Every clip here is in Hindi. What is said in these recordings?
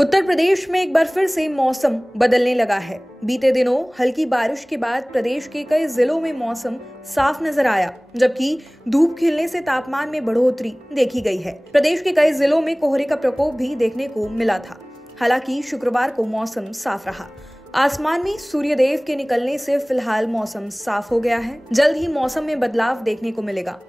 उत्तर प्रदेश में एक बार फिर से मौसम बदलने लगा है। बीते दिनों हल्की बारिश के बाद प्रदेश के कई जिलों में मौसम साफ़ नज़र आया, जबकि धूप खिलने से तापमान में बढ़ोतरी देखी गई है। प्रदेश के कई जिलों में कोहरे का प्रकोप भी देखने को मिला था। हालाँकि शुक्रवार को मौसम साफ़ रहा। आसमान में सूर्यदेव के निकलने से फ़िलहाल मौसम साफ़ हो गया है। जल्द ही मौसम में बदलाव देखने को मिलेगा।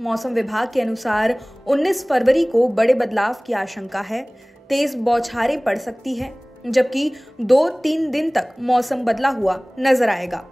मौसम विभाग के अनुसार 19 फरवरी को बड़े बदलाव की आशंका है। तेज बौछारें पड़ सकती है, जबकि दो तीन दिन तक मौसम बदला हुआ नज़र आएगा।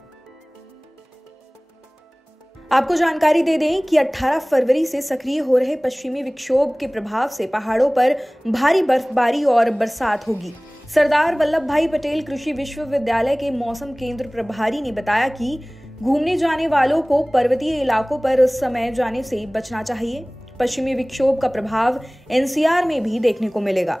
आपको जानकारी दे दें कि 18 फरवरी से सक्रिय हो रहे पश्चिमी विक्षोभ के प्रभाव से पहाड़ों पर भारी बर्फबारी और बरसात होगी। सरदार वल्लभ भाई पटेल कृषि विश्वविद्यालय के मौसम केंद्र प्रभारी ने बताया कि घूमने जाने वालों को पर्वतीय इलाकों पर उस समय जाने से बचना चाहिए। पश्चिमी विक्षोभ का प्रभाव एनसीआर में भी देखने को मिलेगा।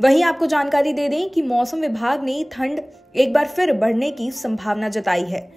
वहीं आपको जानकारी दे दें कि मौसम विभाग ने ठंड एक बार फिर बढ़ने की संभावना जताई है।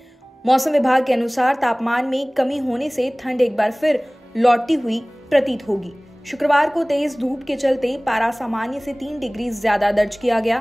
मौसम विभाग के अनुसार तापमान में कमी होने से ठंड एक बार फिर लौटती हुई प्रतीत होगी। शुक्रवार को तेज धूप के चलते पारा सामान्य से तीन डिग्री ज़्यादा दर्ज किया गया।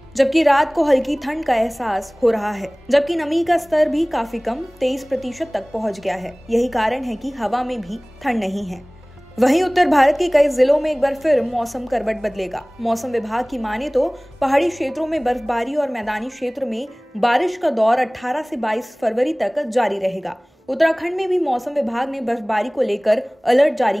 जबकि रात को हल्की ठंड का एहसास हो रहा है। जबकि नमी का स्तर भी काफ़ी कम, तेईस प्रतिशत तक पहुँच गया है। यही कारण है कि हवा में भी ठंड नहीं है। वहीं उत्तर भारत के कई जिलों में एक बार फिर मौसम करवट बदलेगा। मौसम विभाग की माने तो पहाड़ी क्षेत्रों में बर्फबारी और मैदानी क्षेत्र में बारिश का दौर 18 से 22 फरवरी तक जारी रहेगा। उत्तराखंड में भी मौसम विभाग ने बर्फबारी को लेकर अलर्ट जारी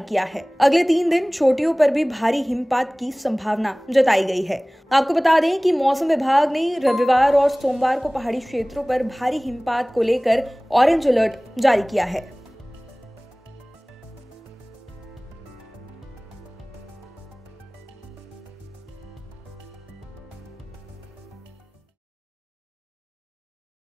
किया है। अगले तीन दिन चोटियों पर भी भारी हिमपात की संभावना जताई गई है। आपको बता दें कि मौसम विभाग ने रविवार और सोमवार को पहाड़ी क्षेत्रों पर भारी हिमपात को लेकर ऑरेंज अलर्ट जारी किया है।